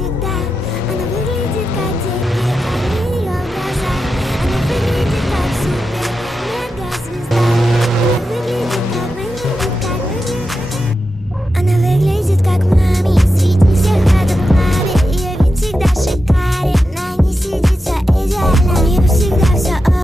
Cidade.